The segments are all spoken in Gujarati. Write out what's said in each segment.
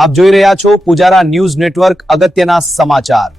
આપ જોઈ રહ્યા છો પુજારા ન્યૂઝ નેટવર્ક, અગત્યના સમાચાર.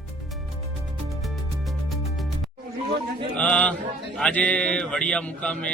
આજે વડિયા મુકામે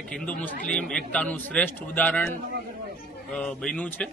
એક હિન્દુ મુસ્લિમ એકતાનું શ્રેષ્ઠ ઉદાહરણ બન્યું છે.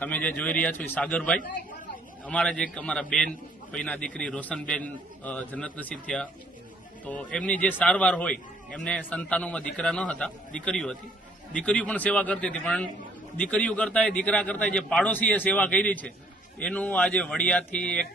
તમે જે જોઈ રહ્યા છો એ સાગરભાઈ. અમારા જે અમારા બેન ભાઈના દીકરી રોશનબેન જન્નત નસીબ થયા. તો એમની જે સારવાર હોય, એમને સંતાનોમાં દીકરા ન હતા, દીકરીઓ હતી. દીકરીઓ પણ સેવા કરતી હતી, પણ દીકરીઓ કરતા દીકરા કરતા જે પાડોશીએ સેવા કરી છે, એનું આજે વડિયાથી એક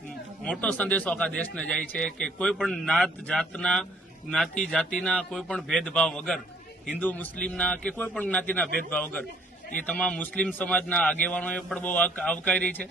મોટો સંદેશો આખા દેશને જાય છે કે કોઈ પણ નાત જાતના, જ્ઞાતિ જાતિના કોઈ પણ ભેદભાવ વગર, હિન્દુ, મુસ્લિમના કે કોઈ પણ જ્ઞાતિના ભેદભાવ વગર, એ તમામ મુસ્લિમ સમાજના આગેવાનોએ પણ બહુ આવકારી છે.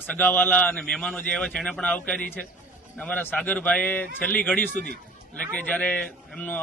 સગાવાલા અને મહેમાનો જે આવ્યા છે એને પણ આવકારી છે. અમારા સાગરભાઈએ છેલ્લી ઘડી સુધી, એટલે કે જ્યારે એમનો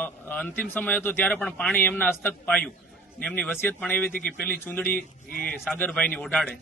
અંતિમ સમય હતો, ત્યારે પણ પાણી એમના હસ્તક પાયું. ને એમની વસિયત પણ એવી હતી કે પેલી ચૂંદડી એ સાગરભાઈની ઓઢાડે.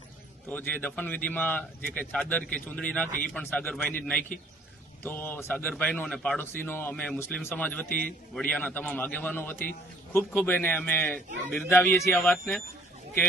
તો જે દફન વિધિમાં જે કંઈ ચાદર કે ચૂંદડી નાખી, એ પણ સાગરભાઈની જ નાખી. તો સાગરભાઈનો અને પાડોશીનો અમે મુસ્લિમ સમાજ વતી, વડિયાના તમામ આગેવાનો વતી, ખૂબ ખૂબ એને અમે બિરદાવીએ છીએ આ વાતને કે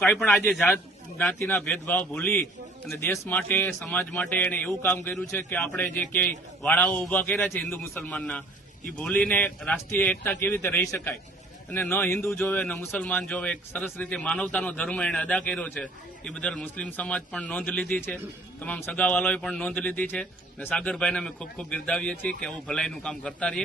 કાંઈ પણ આજે જાત જ્ઞાતિના ભેદભાવ ભૂલી અને દેશ માટે, સમાજ માટે એને એવું કામ કર્યું છે કે આપણે જે ક્યાંય વાળાઓ ઊભા કર્યા છે હિન્દુ મુસલમાનના, એ ભૂલીને રાષ્ટ્રીય એકતા કેવી રીતે રહી શકાય? અને ન હિન્દુ જોવે, ન મુસલમાન જોવે, એક સરસ રીતે માનવતાનો ધર્મ એણે અદા કર્યો છે. એ બદલ મુસ્લિમ સમાજ પણ નોંધ લીધી છે. તમામ સગાવાલાઓએ પણ નોંધ લીધી છે. અને સાગરભાઈને અમે ખૂબ ખૂબ બિરદાવીએ છીએ કે આવું ભલાઈનું કામ કરતા રહીએ.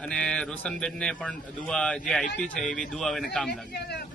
અને રોશનબેનને પણ દુઆ જે આપી છે એવી દુઆ એને કામ લાગે.